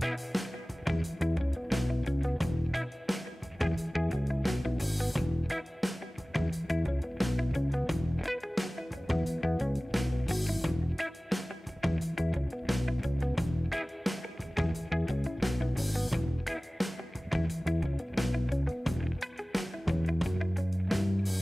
Bye.